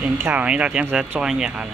你看我一到天池来转一下来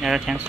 聊聊天吃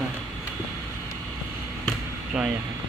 转一下。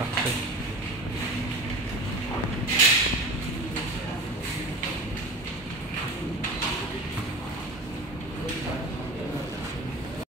Okay.